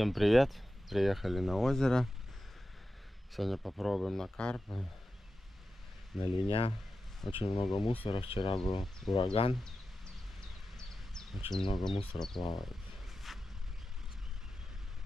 Всем привет! Приехали на озеро. Сегодня попробуем на карпа, на линя. Очень много мусора. Вчера был ураган. Очень много мусора плавает.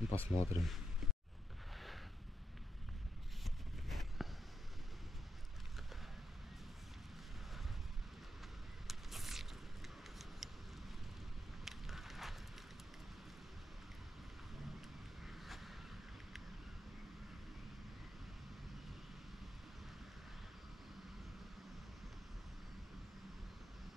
Ну, посмотрим.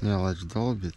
Мелочь долбит.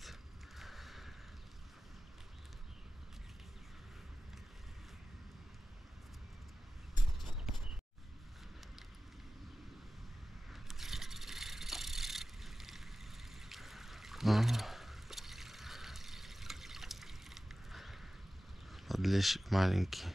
А. Подлещик маленький.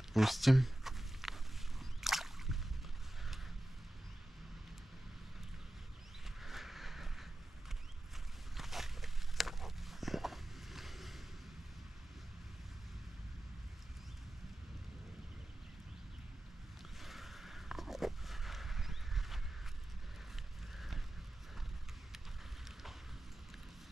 Отпустим.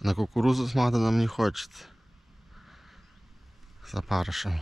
На кукурузу с матаном не хочет. С опарышем.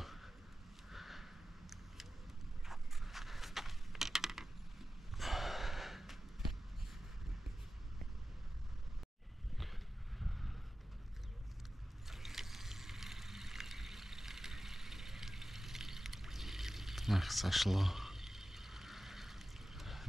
Ах, сошло.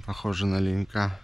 Похоже на линька.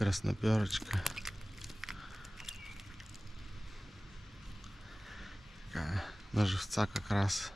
Красноперочка. Такая, на живца как раз.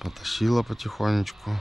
Потащила потихонечку.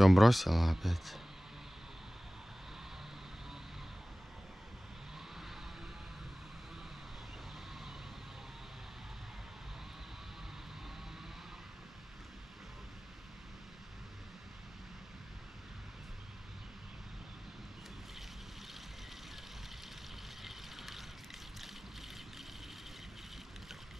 Че, бросила опять?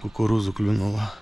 Кукурузу клюнула.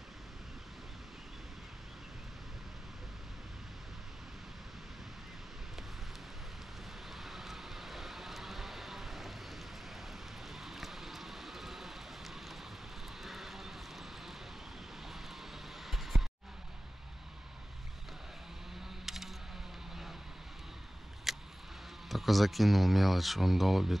Только закинул мелочь, он долбит.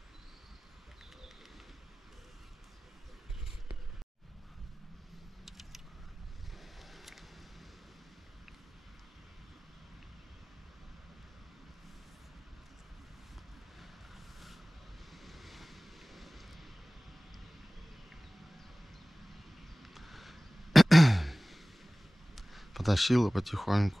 Потащила потихоньку.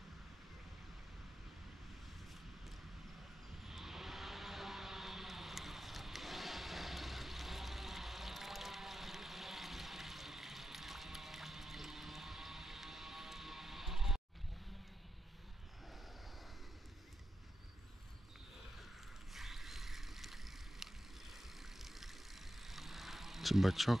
Чебачок.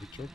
Бычок.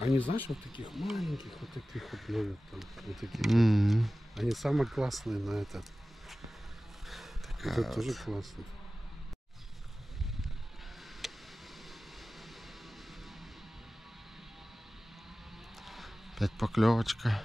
Они, знаешь, вот таких маленьких, вот таких вот ловят там. Вот таких. вот. М, Они самые классные на этот. такая Это вот. тоже классно. Опять поклевочка.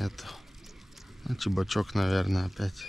Нет. Ну, чебачок, наверное, опять.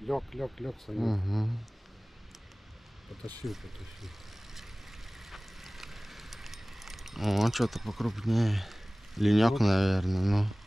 Лег, лег, лег, Саня. Угу. Потащил, потащил. О, что-то покрупнее. Ленек, Вот. наверное, ну. Ой,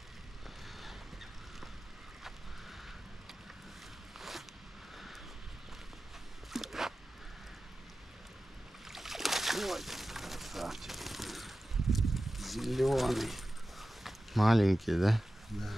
Маленький, да? Да.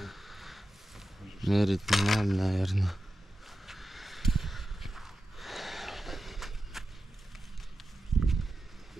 Мерить не надо, наверное.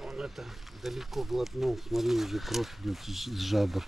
Он это далеко глотнул. Смотри, уже кровь идет из жабр.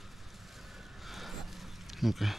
Ну-ка,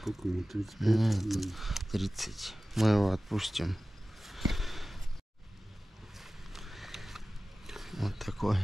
Сколько ему? 35? Нет. М. 30. Мы его отпустим. Вот такой.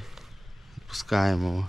Отпускаем его.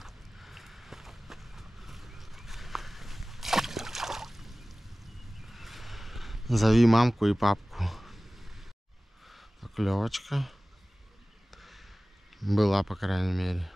Зови мамку и папку. Поклевочка. Была, по крайней мере.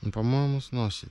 Ну, по-моему, сносит.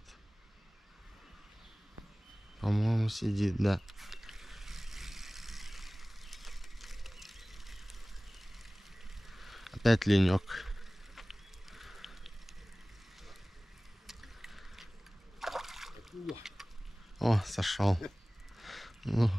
По-моему, сидит, да. Опять ленек. О, сошел. Ну,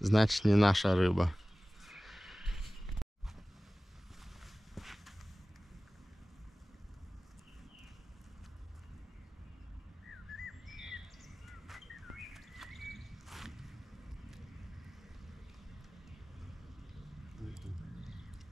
значит, не наша рыба.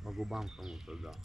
По губам кому-то дал.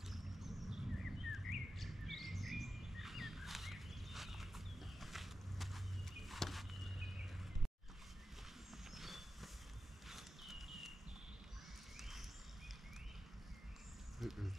Мгм.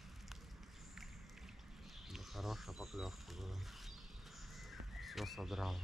Да была. Все содрало.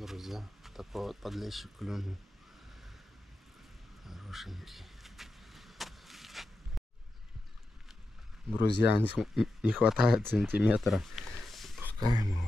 Друзья, такой вот подлещик клюнул. Хорошенький. Друзья, не, хватает сантиметра. Пускаем его.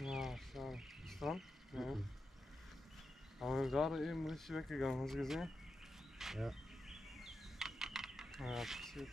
Schade. Strand? Ja. Aber gerade eben richtig weggegangen, hast du gesehen? Ja. Naja, passiert.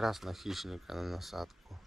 Как раз на хищника на насадку.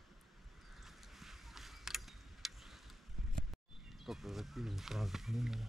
Только закинул, сразу клюнуло.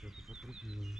Что-то покрупнее.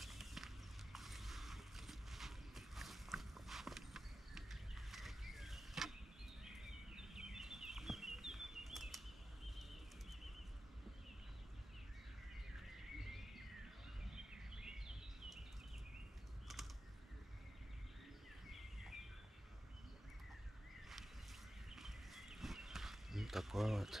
Ну, такой вот.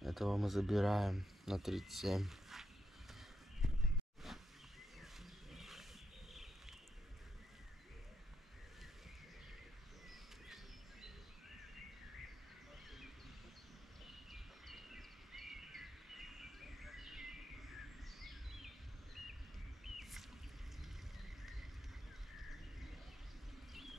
Этого мы забираем на 37.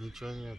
Ничего нет.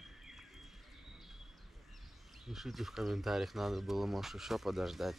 Пишите в комментариях, надо было, может, еще подождать.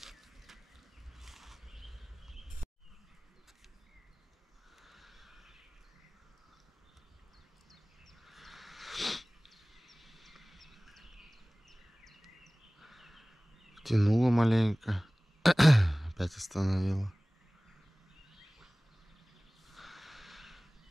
Тянуло маленько. Опять остановила.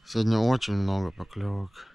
Сегодня очень много поклевок.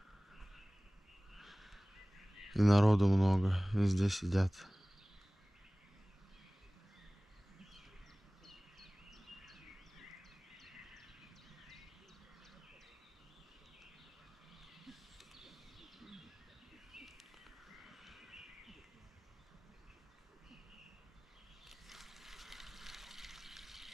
И народу много. Везде сидят.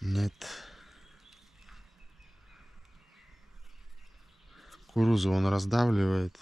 Нет. Кукурузу он раздавливает.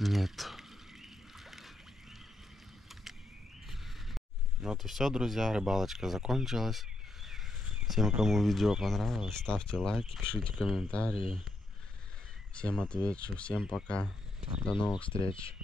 Нет. Ну Вот и все, друзья. Рыбалочка закончилась. Всем, кому видео понравилось, ставьте лайки, пишите комментарии. Всем отвечу. Всем пока. До новых встреч.